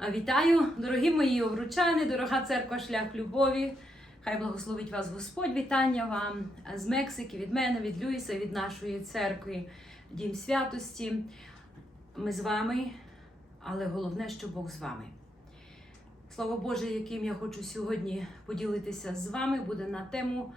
Вітаю, дорогі мої овручани, дорога церква Шлях Любові. Хай благословить вас Господь. Вітання вам з Мексики, від мене, від Люїса, від нашої церкви, Дім святості. Ми з вами, але головне, що Бог з вами. Слово Боже, яким я хочу сьогодні поділитися з вами, буде на тему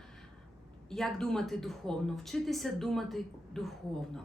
як думати духовно, вчитися думати духовно.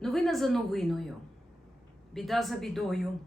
Новина за новиною, біда за бідою,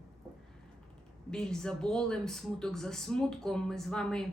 біль за болем, смуток за смутком. Ми з вами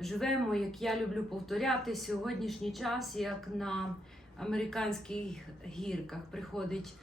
живемо, як я люблю повторяти, сьогоднішній час, як на американських гірках приходить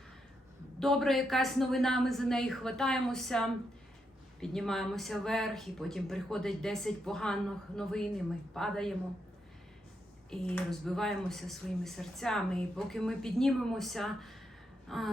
добра якась новина, ми за неї хватаємося, піднімаємося вверх, і потім приходить 10 поганих новин, і ми падаємо і розбиваємося своїми серцями. І поки ми піднімемося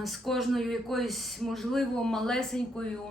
з кожною якоюсь, можливо, малесенькою,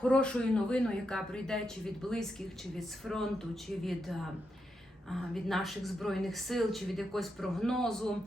хорошою новиною, яка прийде чи від близьких, чи від фронту, чи від, від наших збройних сил, чи від якогось прогнозу.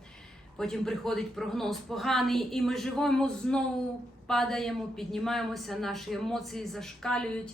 Потім приходить прогноз поганий, і ми живемо знову, падаємо, піднімаємося, наші емоції зашкалюють.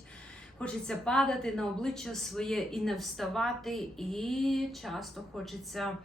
Хочеться падати на обличчя своє і не вставати, і часто хочеться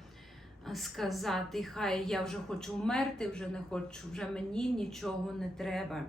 сказати, хай я вже хочу вмерти, вже не хочу, вже мені нічого не треба.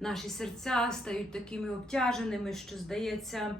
Наші серця стають такими обтяженими, що здається,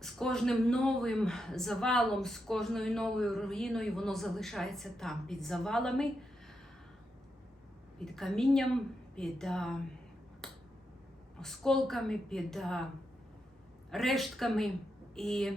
з кожним новим завалом, з кожною новою руїною воно залишається там, під завалами, під камінням, під а, осколками, під а, рештками. І,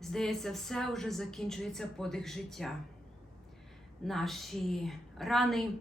здається, все вже закінчується подих життя. Наші рани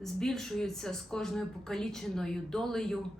збільшуються з кожною покаліченою долею,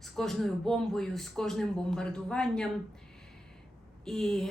з кожною бомбою, з кожним бомбардуванням. І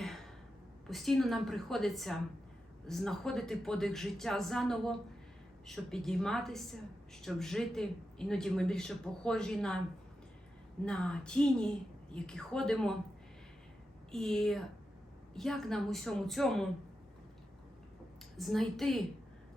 постійно нам приходиться знаходити подих життя заново, щоб підійматися, щоб жити. Іноді ми більше похожі на, на тіні, які ходимо. І як нам у всьому цьому знайти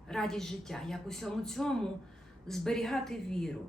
радість життя, як у всьому цьому зберігати віру?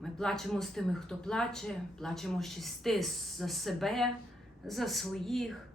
Ми плачемо з тими, хто плаче, плачемо щасти за себе, за своїх.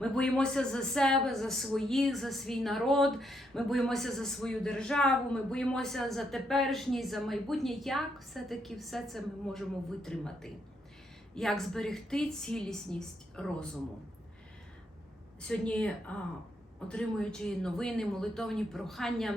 Ми боїмося за себе, за своїх, за свій народ. Ми боїмося за свою державу, ми боїмося за теперішність, за майбутнє. Як все-таки все це ми можемо витримати? Як зберегти цілісність розуму? Сьогодні, отримуючи новини, молитовні прохання,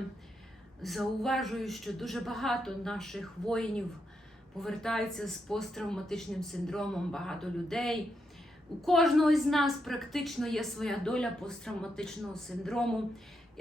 зауважую, що дуже багато наших воїнів повертаються з посттравматичним синдромом багато людей. У кожного з нас практично є своя доля посттравматичного синдрому,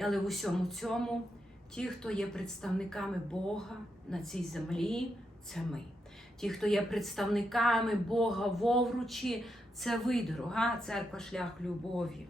але в усьому цьому ті, хто є представниками Бога на цій землі, це ми. Ті, хто є представниками Бога в Овручі, це ви, дорога церква шлях любові.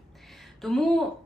Тому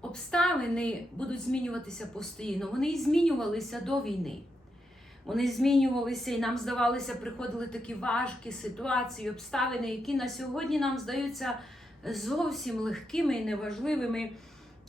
обставини будуть змінюватися постійно. Вони і змінювалися до війни. Вони змінювалися і нам здавалося, приходили такі важкі ситуації, обставини, які на сьогодні нам здаються зовсім легкими і неважливими.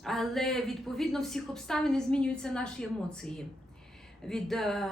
Але відповідно всіх обставин змінюються наші емоції. Від е,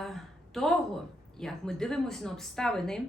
того, як ми дивимося на обставини,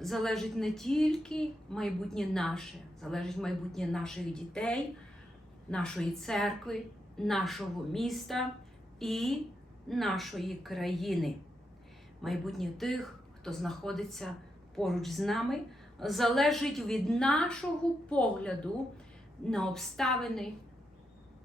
залежить не тільки майбутнє наше, залежить майбутнє наших дітей, нашої церкви, нашого міста і нашої країни майбутнє тих, хто знаходиться поруч з нами, залежить від нашого погляду на обставини,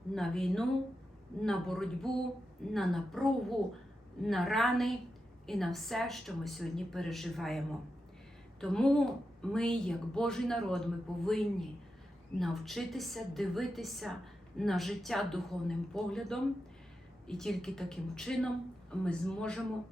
на війну, на боротьбу, на напругу, на рани і на все, що ми сьогодні переживаємо. Тому ми, як Божий народ, ми повинні навчитися дивитися на життя духовним поглядом, і тільки таким чином ми зможемо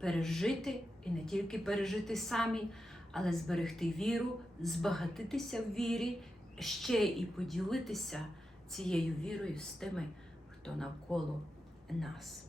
пережити і не тільки пережити самі, але зберегти віру, збагатитися в вірі, ще і поділитися цією вірою з тими, хто навколо нас.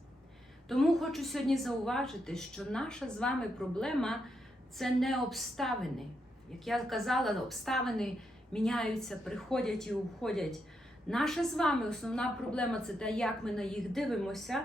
Тому хочу сьогодні зауважити, що наша з вами проблема це не обставини. Як я казала, обставини міняються, приходять і уходять. Наша з вами основна проблема це те, як ми на їх дивимося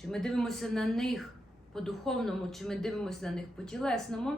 чи ми дивимося на них по духовному, чи ми дивимося на них по тілесному.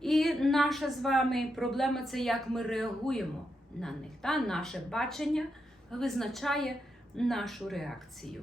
І наша з вами проблема це як ми реагуємо на них. Та? Наше бачення визначає нашу реакцію.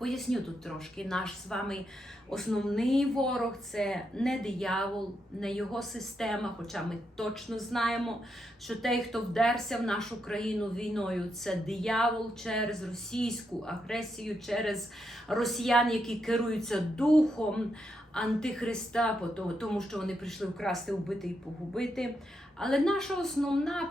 Поясню тут трошки, наш з вами основний ворог це не диявол, не його система, хоча ми точно знаємо, що той, хто вдерся в нашу країну війною, це диявол через російську агресію, через росіян, які керуються духом Антихриста, тому що вони прийшли вкрасти, вбити і погубити. Але наша основна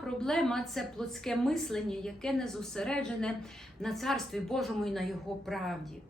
проблема це плотське мислення, яке не зосереджене на царстві Божому і на його правді.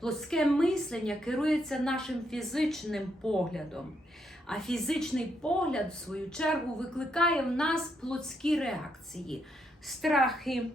Плотське мислення керується нашим фізичним поглядом. А фізичний погляд, в свою чергу, викликає в нас плотські реакції: страхи,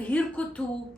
гіркоту,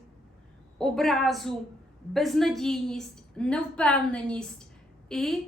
образу, безнадійність, невпевненість і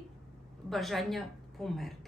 бажання померти.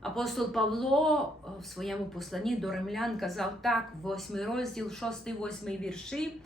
Апостол Павло е, в своєму посланні до римлян казав так, 8 розділ, 6-8 вірші.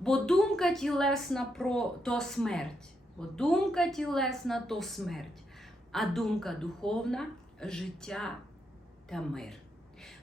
Бо думка тілесна про то смерть, бо думка тілесна то смерть, а думка духовна життя та мир.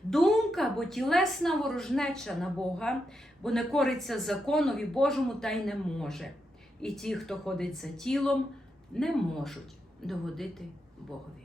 Думка, бо тілесна ворожнеча на Бога, бо не кориться законові Божому та й не може. І ті, хто ходить за тілом, не можуть догодити Богові.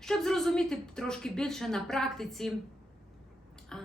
Щоб зрозуміти трошки більше на практиці а,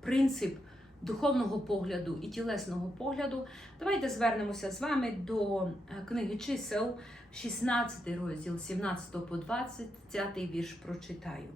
принцип духовного погляду і тілесного погляду, давайте звернемося з вами до е, книги чисел, 16 розділ, 17 по 20 вірш прочитаю.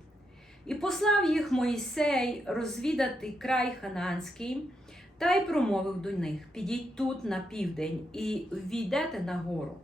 І послав їх Моїсей розвідати край Ханаанський, та й промовив до них: Підіть тут на південь і війдете на гору.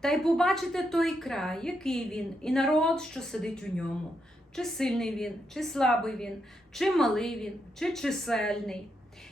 Та й побачите той край, який він, і народ, що сидить у ньому, чи сильний він, чи слабий він, чи малий він, чи чисельний.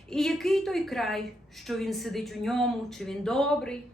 І який той край, що він сидить у ньому, чи він добрий,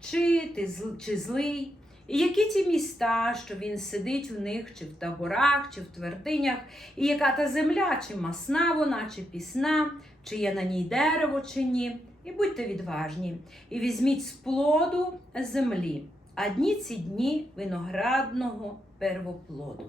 чи, ти чи злий, і які ті міста, що він сидить у них, чи в таборах, чи в твердинях, і яка та земля, чи масна вона, чи пісна, чи є на ній дерево, чи ні. І будьте відважні, і візьміть з плоду землі, а дні ці дні виноградного первоплоду.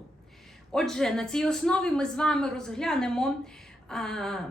Отже, на цій основі ми з вами розглянемо,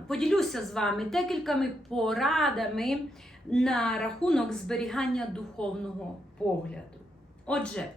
поділюся з вами декількома порадами на рахунок зберігання духовного погляду. Отже,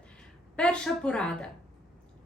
перша порада: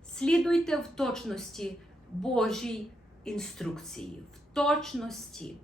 слідуйте в точності Божій інструкції, в точності.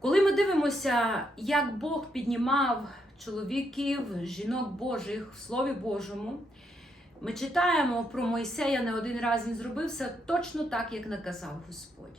Коли ми дивимося, як Бог піднімав чоловіків, жінок Божих в Слові Божому, ми читаємо про Мойсея не один раз він зробився точно так, як наказав Господь.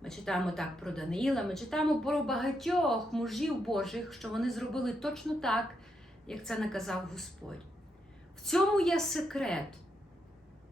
Ми читаємо так про Даниїла, ми читаємо про багатьох мужів Божих, що вони зробили точно так, як це наказав Господь. В цьому є секрет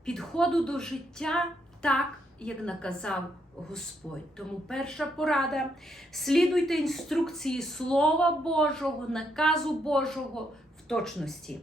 підходу до життя так, як наказав Господь. Тому перша порада: слідуйте інструкції Слова Божого, наказу Божого в точності.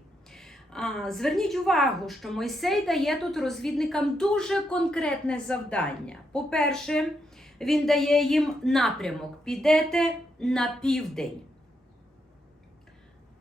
Зверніть увагу, що Мойсей дає тут розвідникам дуже конкретне завдання. По-перше, він дає їм напрямок: підете на південь.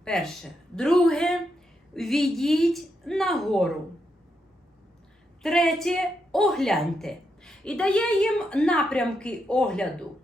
Перше. Друге, відійдіть на гору. Третє, огляньте. І дає їм напрямки огляду.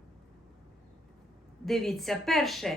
Дивіться, перше,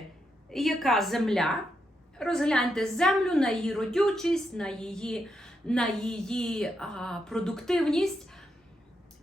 яка земля. Розгляньте землю на її родючість, на її, на її а, продуктивність.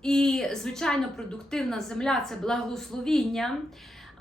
І, звичайно, продуктивна земля це благословіння.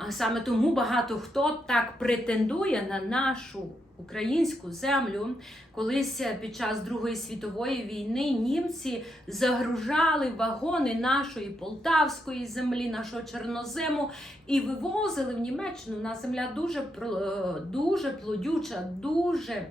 Саме тому багато хто так претендує на нашу українську землю. Колись під час Другої світової війни німці загружали вагони нашої полтавської землі, нашого чорнозему і вивозили в Німеччину. У нас земля дуже е, дуже плодюча, дуже.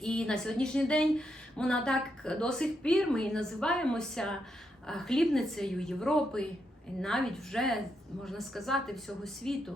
І на сьогоднішній день вона так до сих пір ми і називаємося е, хлібницею Європи, навіть вже можна сказати всього світу.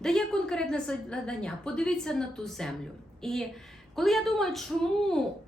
Дає конкретне завдання. Подивіться на ту землю. І Коли я думаю, чому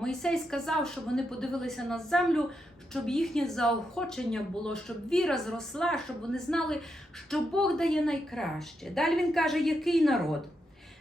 Мойсей сказав, щоб вони подивилися на землю, щоб їхнє заохочення було, щоб віра зросла, щоб вони знали, що Бог дає найкраще. Далі він каже, який народ.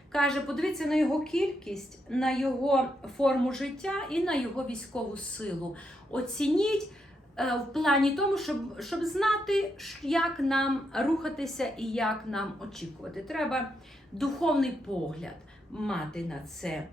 Каже, подивіться на його кількість, на його форму життя і на його військову силу. Оцініть в плані тому, щоб, щоб знати, як нам рухатися і як нам очікувати. Треба духовний погляд мати на це.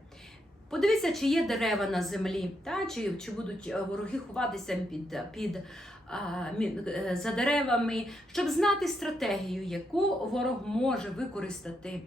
Подивіться, чи є дерева на землі, та? Чи, чи будуть е, вороги ховатися під, під, а, е, за деревами, щоб знати стратегію, яку ворог може використати е,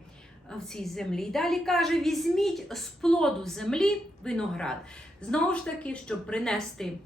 в цій землі. І далі каже: візьміть з плоду землі виноград. Знову ж таки, щоб принести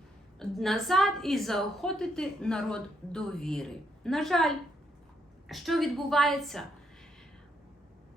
назад і заохотити народ до віри. На жаль, що відбувається?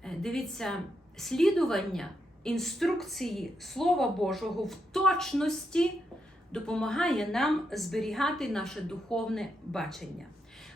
Е, Дивіться, слідування інструкції Слова Божого в точності допомагає нам зберігати наше духовне бачення.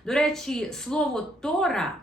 До речі, слово Тора,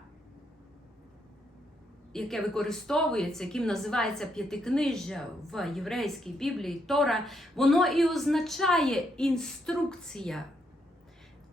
яке використовується, яким називається п'ятикнижжя в єврейській Біблії, Тора, воно і означає інструкція.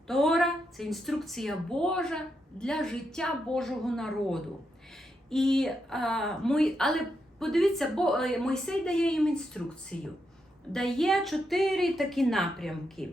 Тора це інструкція Божа для життя Божого народу. І, а, мой, але подивіться, бо е, Мойсей дає їм інструкцію. Дає чотири такі напрямки: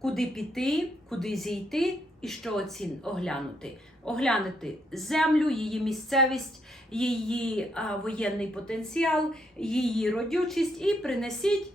куди піти, куди зійти і що оцін, оглянути. Оглянути землю, її місцевість, її воєнний потенціал, її родючість і принесіть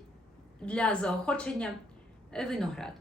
для заохочення е, виноград.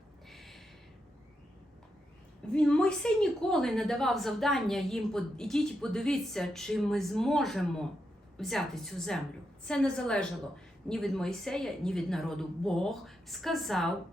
Мойсей ніколи не давав завдання їм ідіть подивіться, чи ми зможемо взяти цю землю. Це не залежало ні від Мойсея, ні від народу. Бог сказав: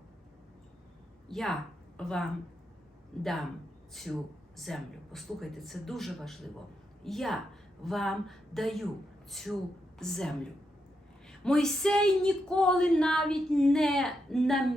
Я вам дам цю землю. Послухайте, це дуже важливо. Я вам даю цю землю. Мойсей ніколи навіть не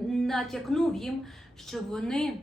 натякнув їм, щоб вони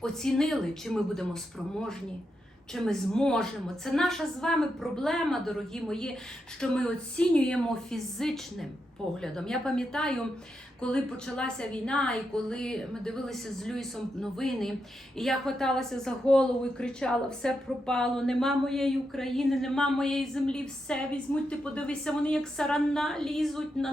оцінили, чи ми будемо спроможні, чи ми зможемо. Це наша з вами проблема, дорогі мої, що ми оцінюємо фізичним поглядом. Я пам'ятаю, коли почалася війна, і коли ми дивилися з Люїсом новини, і я хваталася за голову і кричала: все пропало, нема моєї України, нема моєї землі, все візьмуть, ти подивися, вони як сарана лізуть на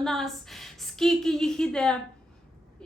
нас, скільки їх іде.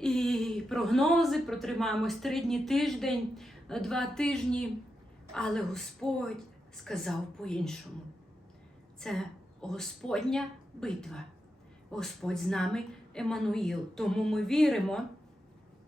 І прогнози протримаємось три дні тиждень, два тижні. Але Господь сказав по-іншому. Це Господня битва. Господь з нами Еммануїл. Тому ми віримо,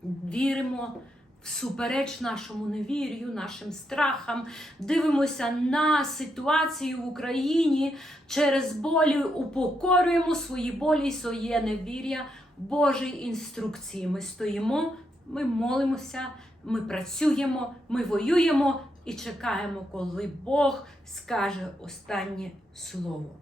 віримо всупереч нашому невір'ю, нашим страхам, дивимося на ситуацію в Україні через болі, упокорюємо свої болі і своє невір'я Божій інструкції. Ми стоїмо, ми молимося, ми працюємо, ми воюємо і чекаємо, коли Бог скаже останнє слово.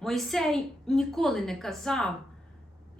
Мойсей ніколи не казав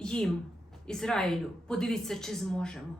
їм, Ізраїлю, подивіться, чи зможемо.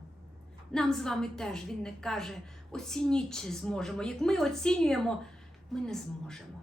Нам з вами теж він не каже, оцініть, чи зможемо. Як ми оцінюємо, ми не зможемо.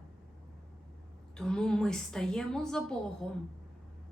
Тому ми стаємо за Богом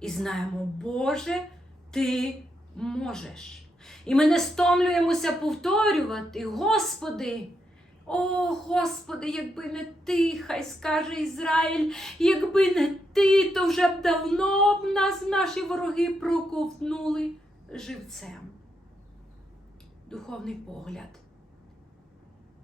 і знаємо, Боже, ти можеш. І ми не стомлюємося повторювати, Господи. О, Господи, якби не ти, хай скаже Ізраїль, якби не ти, то вже б давно б нас наші вороги проковтнули живцем. Духовний погляд.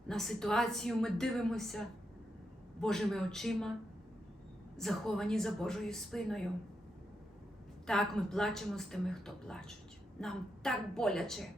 На ситуацію ми дивимося Божими очима, заховані за Божою спиною. Так, ми плачемо з тими, хто плачуть. Нам так боляче.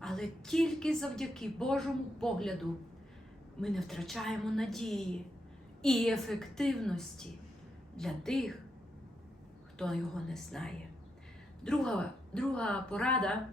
Але тільки завдяки Божому погляду ми не втрачаємо надії і ефективності для тих, хто його не знає. Друга, друга порада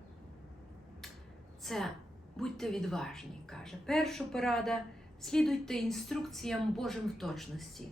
це будьте відважні, каже. Перша порада слідуйте інструкціям Божим в точності.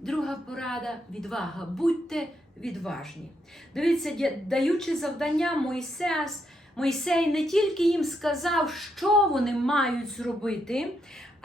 Друга порада відвага. Будьте відважні. Дивіться, даючи завдання Мойсеас, Мойсей не тільки їм сказав, що вони мають зробити,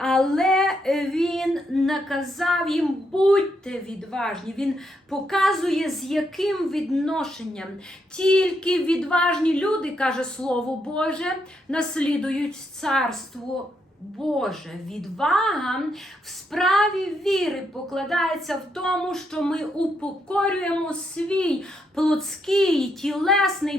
Але він наказав їм будьте відважні. Він показує, з яким відношенням. Тільки відважні люди, каже Слово Боже, наслідують царство Боже. Відвага в справі віри покладається в тому, що ми упокорюємо свій плотський тілесний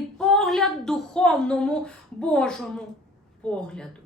погляд духовному Божому погляду.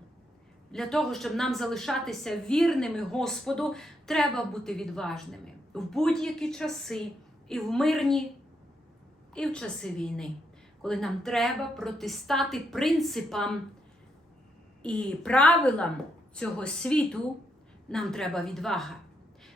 Для того, щоб нам залишатися вірними Господу, треба бути відважними в будь-які часи, і в мирні, і в часи війни, коли нам треба протистати принципам і правилам цього світу, нам треба відвага.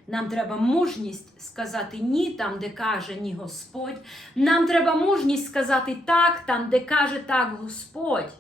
Нам треба мужність сказати ні там, де каже ні Господь. Нам треба мужність сказати так там, де каже так Господь.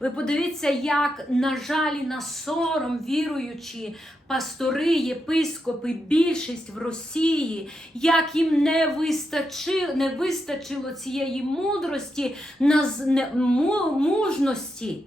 Ви подивіться, як, на жаль, на сором віруючі пастори, єпископи, більшість в Росії, як їм не вистачило, не вистачило цієї мудрості, мужності,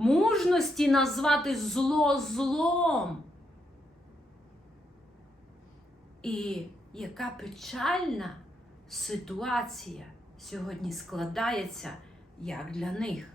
мужності назвати зло злом. І яка печальна ситуація сьогодні складається як для них.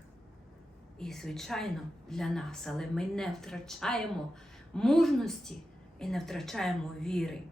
І, звичайно, для нас, але ми не втрачаємо мужності і не втрачаємо віри.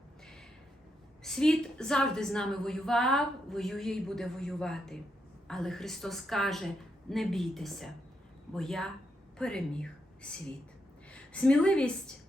Світ завжди з нами воював, воює і буде воювати. Але Христос каже: не бійтеся, бо я переміг світ. Сміливість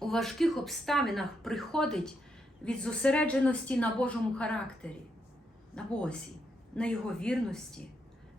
у важких обставинах приходить від зосередженості на Божому характері, на Бозі, на Його вірності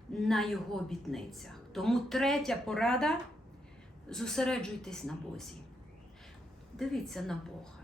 на його обітницях. Тому третя порада зосереджуйтесь на Бозі. Дивіться на Бога.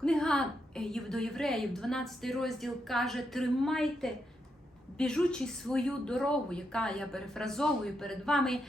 Книга до Євреїв, 12 розділ каже: тримайте, біжучи свою дорогу, яка я перефразовую перед вами.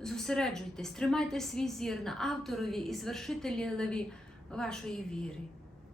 Зосереджуйтесь, тримайте свій зір на авторові і звершителеві вашої віри,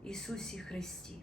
Ісусі Христі.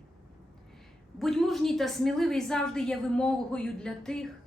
Будь мужній та сміливий завжди є вимогою для тих,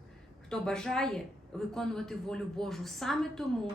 хто бажає виконувати волю Божу. Саме тому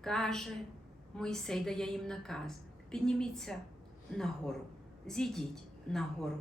каже Мойсей, дає їм наказ: підніміться нагору, зійдіть нагору.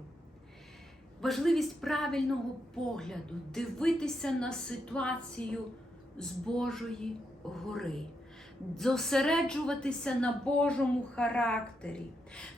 Важливість правильного погляду, дивитися на ситуацію з Божої гори, зосереджуватися на Божому характері.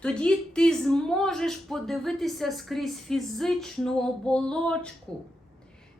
Тоді ти зможеш подивитися скрізь фізичну оболочку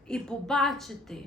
і побачити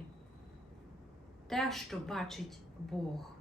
те, що бачить Бог.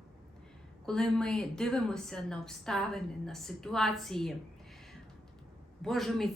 Коли ми дивимося на обставини, на ситуації Божими,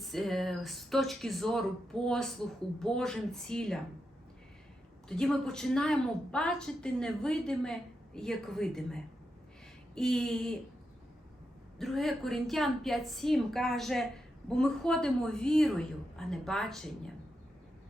з точки зору послуху Божим цілям, тоді ми починаємо бачити невидиме як видиме. І 2 Коринтян 5.7 каже, бо ми ходимо вірою, а не баченням.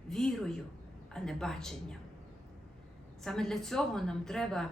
Вірою а не бачення. Саме для цього нам треба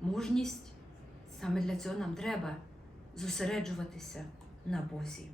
мужність, саме для цього нам треба зосереджуватися на Бозі.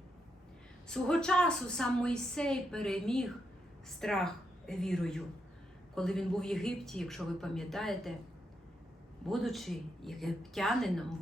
Свого часу сам Мойсей переміг страх вірою, коли він був в Єгипті, якщо ви пам'ятаєте, будучи єгиптянином,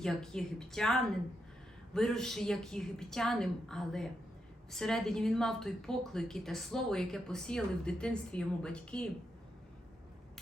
як єгиптянин, виросши як єгиптянин, але Всередині він мав той поклик і те слово, яке посіяли в дитинстві йому батьки.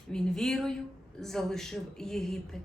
Він вірою залишив Єгипет,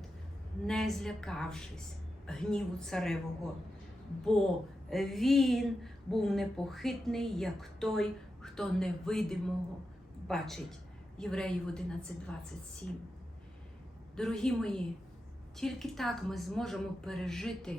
не злякавшись гніву царевого, бо він був непохитний, як той, хто невидимого бачить. Євреїв 11.27. Дорогі мої, тільки так ми зможемо пережити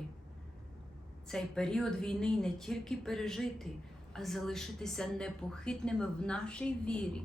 цей період війни не тільки пережити, а залишитися непохитними в нашій вірі,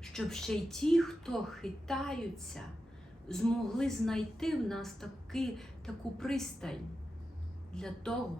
щоб ще й ті, хто хитаються, змогли знайти в нас таки, таку пристань для того,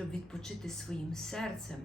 щоб відпочити своїм серцем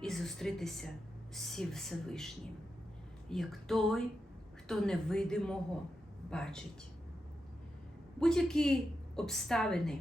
і зустрітися з Всевишнім, як той, хто невидимого бачить. Будь-які обставини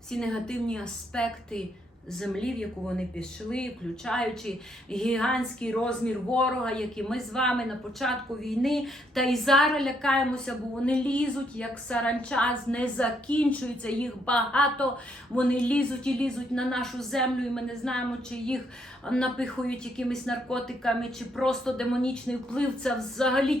всі негативні аспекти землі, в яку вони пішли, включаючи гігантський розмір ворога, який ми з вами на початку війни, та і зараз лякаємося, бо вони лізуть, як саранча, не закінчується, їх багато. Вони лізуть і лізуть на нашу землю, і ми не знаємо, чи їх напихують якимись наркотиками, чи просто демонічний вплив. Це взагалі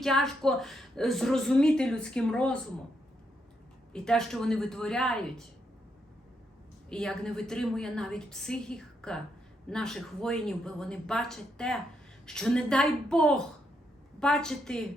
тяжко е, зрозуміти людським розумом. І те, що вони витворяють, і як не витримує навіть психіка наших воїнів, бо вони бачать те, що не дай Бог бачити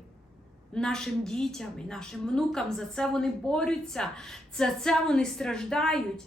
нашим дітям і нашим внукам. За це вони борються, за це вони страждають.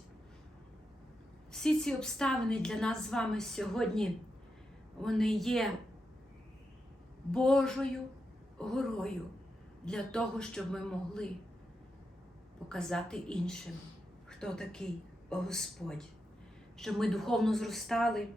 Всі ці обставини для нас з вами сьогодні вони є Божою горою для того, щоб ми могли показати іншим, хто такий Господь, щоб ми духовно зростали,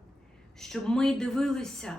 щоб ми дивилися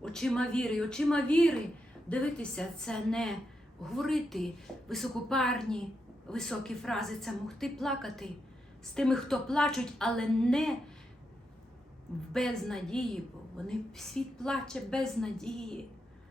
очима віри. Очима віри дивитися це не говорити високопарні, високі фрази, це могти плакати з тими, хто плачуть, але не в безнадії, бо вони світ плаче без надії.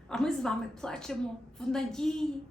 А ми з вами плачемо в надії.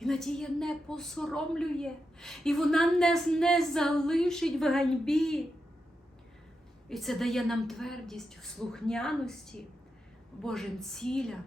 І надія не посоромлює, і вона не, не залишить в ганьбі. І це дає нам твердість в слухняності Божим цілям,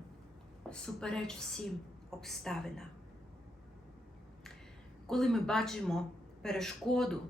супереч всім обставинам. Коли ми бачимо перешкоду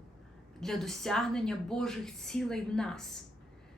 для досягнення Божих цілей в нас,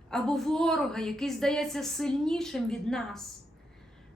або ворога, який здається сильнішим від нас,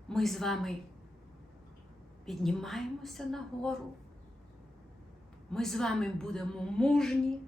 ми з вами піднімаємося нагору. Ми з вами будемо мужні,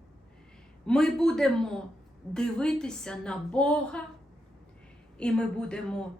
ми будемо дивитися на Бога, і ми будемо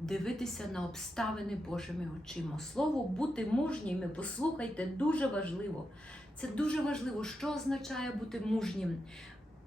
дивитися на обставини Божими очима. Слово бути мужніми, послухайте, дуже важливо. Це дуже важливо, що означає бути мужнім.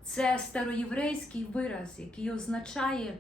Це староєврейський вираз, який означає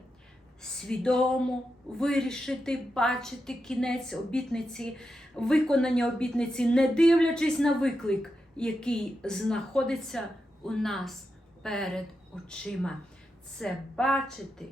свідомо вирішити, бачити кінець обітниці, виконання обітниці, не дивлячись на виклик, який знаходиться у нас перед очима. Це бачити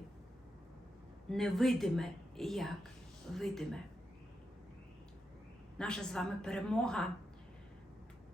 невидиме як видиме. Наша з вами перемога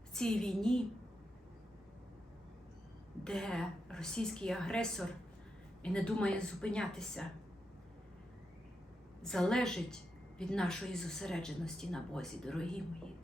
в цій війні, де російський агресор і не думає зупинятися, залежить від нашої зосередженості на Бозі, дорогі мої.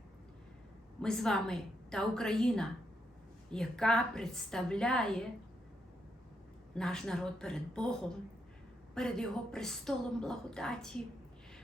Ми з вами та Україна, яка представляє наш народ перед Богом, перед Його престолом благодаті.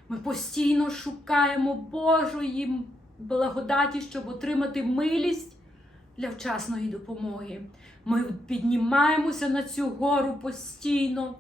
Ми постійно шукаємо Божої благодаті, щоб отримати милість для вчасної допомоги. Ми піднімаємося на цю гору постійно.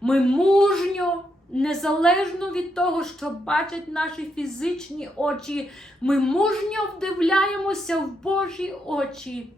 Ми мужньо, незалежно від того, що бачать наші фізичні очі, ми мужньо вдивляємося в Божі очі.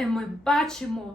І ми бачимо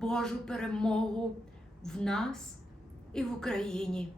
Божу перемогу в нас і в Україні.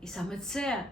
І саме це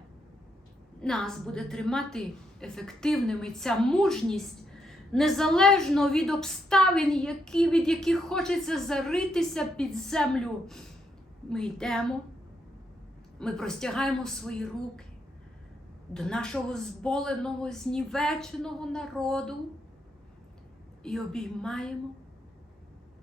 нас буде тримати ефективними. Ця мужність незалежно від обставин, які, від яких хочеться заритися під землю. Ми йдемо, ми простягаємо свої руки до нашого зболеного, знівеченого народу і обіймаємо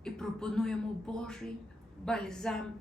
і пропонуємо Божий бальзам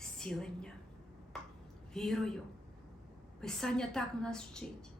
зцілення. Вірою. Писання так нас вчить.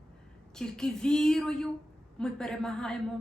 Тільки вірою ми перемагаємо.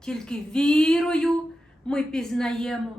Тільки вірою ми пізнаємо,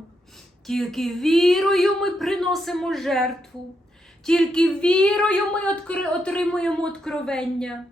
тільки вірою ми приносимо жертву, тільки вірою ми отримуємо откровення,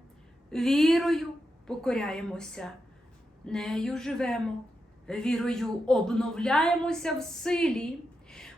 вірою покоряємося, нею живемо, вірою обновляємося в силі,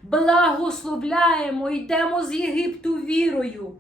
благословляємо, йдемо з Єгипту вірою.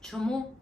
Чому?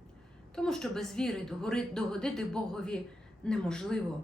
Тому що без віри догодити Богові неможливо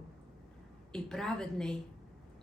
і праведний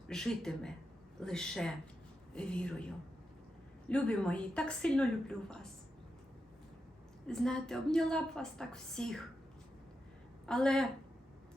житиме лише вірою. Любі мої, так сильно люблю вас. Знаєте, обняла б вас так всіх. Але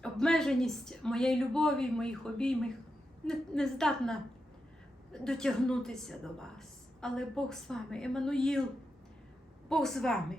обмеженість моєї любові, моїх обіймів не, не здатна дотягнутися до вас. Але Бог з вами, Еммануїл, Бог з вами.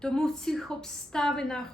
Тому в цих обставинах,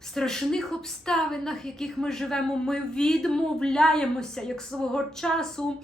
в страшних обставинах, в яких ми живемо, ми відмовляємося, як свого часу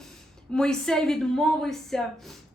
Мойсей відмовився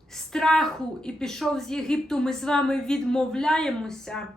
страху і пішов з Єгипту. Ми з вами відмовляємося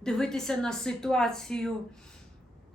дивитися на ситуацію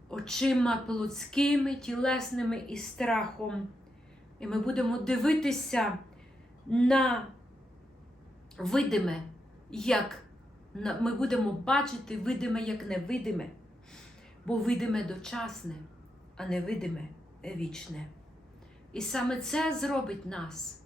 очима плотськими, тілесними і страхом. І ми будемо дивитися на видиме, як ми будемо бачити видиме, як невидиме, бо видиме дочасне, а невидиме вічне. І саме це зробить нас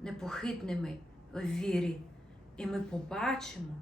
непохитними в вірі. І ми побачимо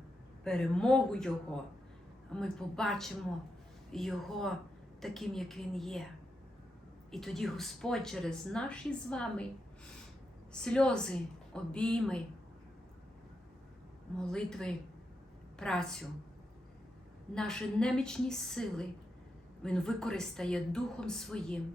перемогу Його, ми побачимо Його таким, як Він є. І тоді Господь через наші з вами сльози, обійми, молитви, працю, наші немічні сили Він використає Духом Своїм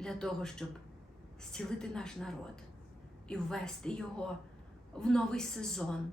для того, щоб зцілити наш народ і ввести його в новий сезон,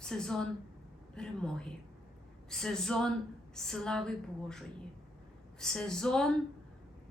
в сезон перемоги, в сезон слави Божої, в сезон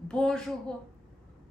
Божого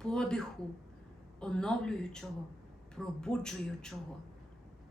подиху, оновлюючого, пробуджуючого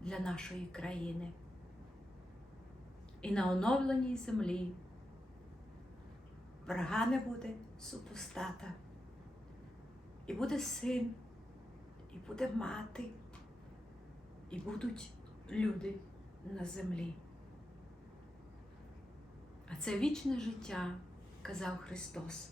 для нашої країни. І на оновленій землі врага не буде супостата, і буде син, і буде мати, і будуть люди на землі. А це вічне життя, казав Христос,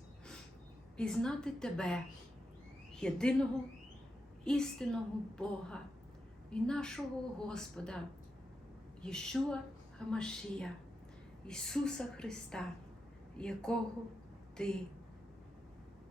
пізнати тебе, єдиного істинного Бога і нашого Господа, Єшуа Хамашія, Ісуса Христа, якого Ти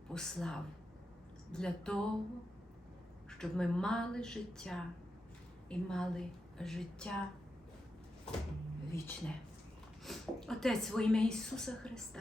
послав для того, щоб ми мали життя і мали життя вічне. Отець, во ім'я Ісуса Христа,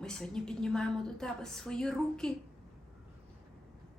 ми сьогодні піднімаємо до Тебе свої руки,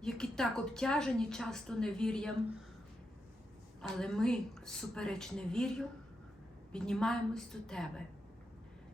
які так обтяжені часто невір'ям, але ми, всупереч невір'ю, піднімаємось до Тебе.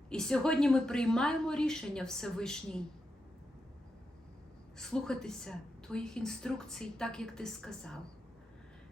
І сьогодні ми приймаємо рішення Всевишній слухатися Твоїх інструкцій, так як Ти сказав.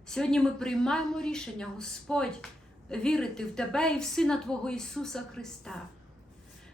Сьогодні ми приймаємо рішення, Господь, вірити в Тебе і в Сина Твого Ісуса Христа.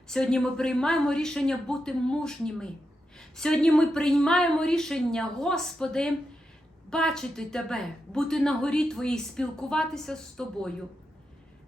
Сьогодні ми приймаємо рішення бути мужніми. Сьогодні ми приймаємо рішення, Господи, бачити Тебе, бути на горі Твоїй, спілкуватися з Тобою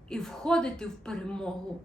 і входити в перемогу,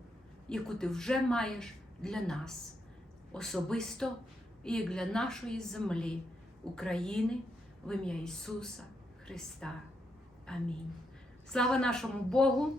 яку Ти вже маєш для нас особисто і для нашої землі, України, в ім'я Ісуса Христа. Амінь. Слава нашому Богу,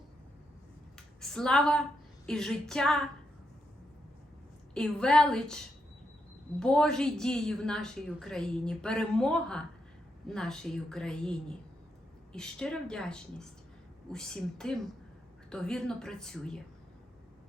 слава і життя, і велич Божій дії в нашій Україні, перемога нашій Україні і щира вдячність усім тим, хто вірно працює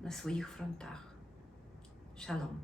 на своїх фронтах. Шалом!